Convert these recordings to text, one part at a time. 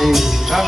นี่ครับ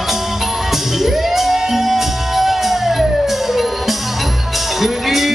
คืนนี้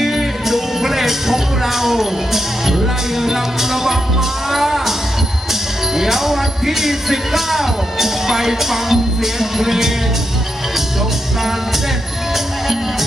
ดูเพลงของเราไล่ลำระวังมาเดี๋ยววันที่19ไปฟังเสียงเพลงสงกรารเต้น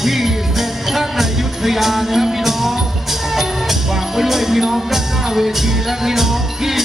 ที่เซ็นทรัลอยุธยานะครับพี่น้องฝากไว้ด้วยพี่น้องด้านหน้าเวทีและพี่น้องที่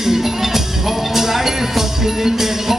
คงไลฟ์สดอยู่ในเพจ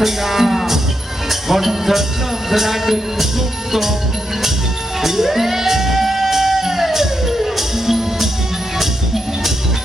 ยุธยาคอนเสิร์ตเริ่มแสดงหนึ่งทุ่มตรง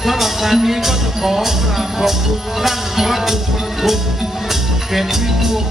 สำหรับงานนี้ก็จะขอกราบขอบคุณท่านพระครูประทุมเขตวิทุม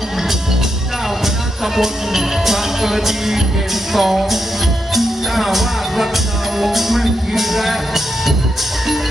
เจ้าคณะตำบลบางกระดีเขตสองเจ้าวาดวัดนาวงแม่กีและ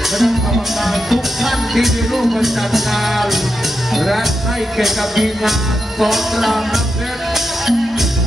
คณะกรรมการทุกท่านที่ได้ร่วมกันจัดงาน และให้เกียรติกับทีมงานสอนรามน้เพชร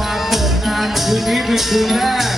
มาเปิดงานคืนนี้เป็นคืนแรก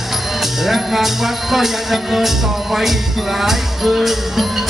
และงานวัดก็ยังดำเนินต่อไปอีกหลายคืน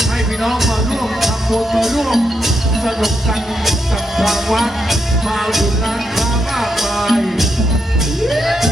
ให้พี่น้องมาร่วมทำบุญมาร่วมสนุกกันกับทางวัดมาดูร้านค้ามากมาย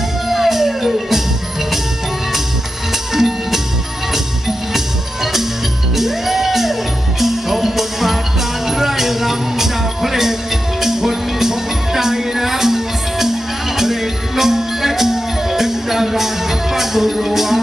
ดาราจากบ้านบัวหลวง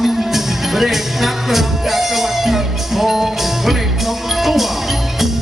เพลงนักรำจากจังหวัดอ่างทองเพลงนกตัว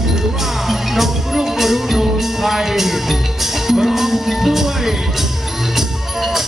หรือว่านกรุ่งรุ่นูนไทยร้องด้วย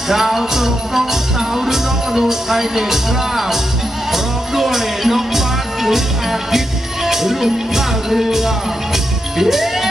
ดาวตกน้องสาวหรือน้องอนุไทยเด็กกล้าวพร้อมด้วยน้องบ้าหรืออาทิตย์ลูกท่าเรือ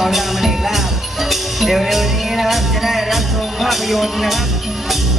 เราพระเอนรามมันเอกลาบเร็วๆนี้นะครับจะได้รับชมภาพยนตร์นะครับ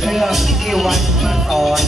เรื่องที่วันมาสอน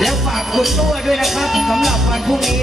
แล้วฝากคุณตัวด้วยนะครับสำหรับวันพรุ่งนี้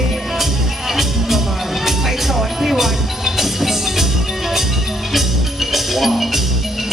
ก็มาไปสอนที่วัน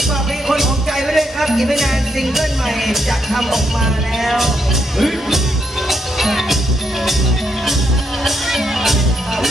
ฝากเพลงคนของใจไว้ด้วยครับอีกไม่นานซิงเกิลใหม่จะทำออกมาแล้ว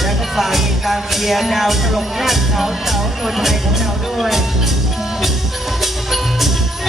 และก็ฝากติดารเชียร์ดาวตลกหน้าเสาเสาตัวไทยของเราด้วย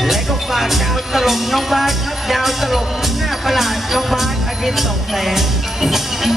และก็ฝากดาวตลกน้องบาสครับดาวตลกหน้าประหลาดน้องบาสอาทิตย์สองแสงเป็น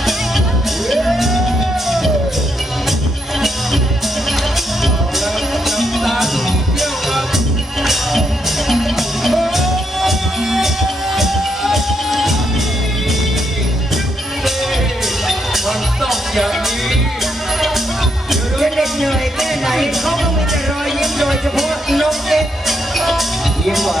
ยอว่า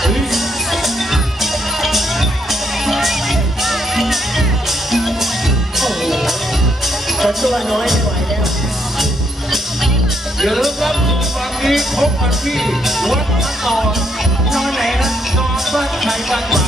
โอ้โหตัวน้อยไม่ไหวแล้วอย่าลืมครับวันนี้พบกันที่วัดพระนอนนอนไหนครับนอนบ้านไทยบ้านหมา